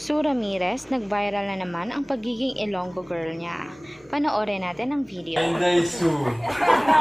Sue Ramirez, nag-viral na naman ang pagiging Ilonggo girl niya. Panoorin natin ang video. Inday Sue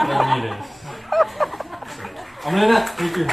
Ramirez. Amo na na. Thank you.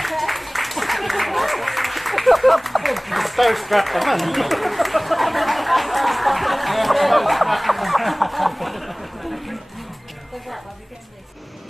Starstruck naman.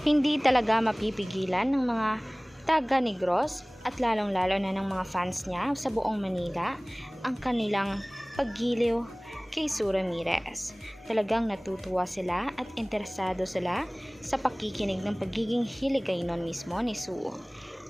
Hindi talaga mapipigilan ng mga taga Negros at lalong-lalo na ng mga fans niya sa buong Manila ang kanilang paggiliw kay Sue Ramirez. Talagang natutuwa sila at interesado sila sa pakikinig ng pagiging hiligay nun mismo ni Sue.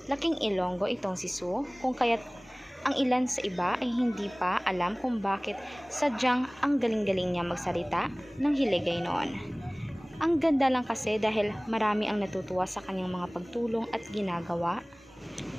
Laking ilonggo itong si Sue kung kaya't ang ilan sa iba ay hindi pa alam kung bakit sadyang ang galing-galing niya magsalita ng hiligay noon. Ang ganda lang kasi dahil marami ang natutuwa sa kanyang mga pagtulong at ginagawa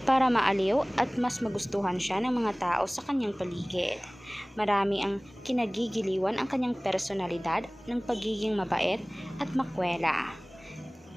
para maaliw at mas magustuhan siya ng mga tao sa kanyang paligid. Marami ang kinagigiliwan ang kanyang personalidad ng pagiging mabait at makwela.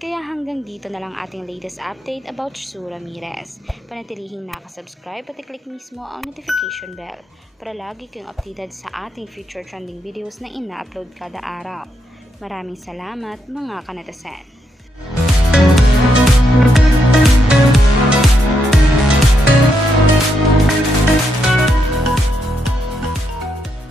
Kaya hanggang dito na lang ating latest update about Sue Ramirez. Panatilihing nakasubscribe at i-click mismo ang notification bell para lagi kayong updated sa ating future trending videos na ina-upload kada araw. Maraming salamat mga kanatasan.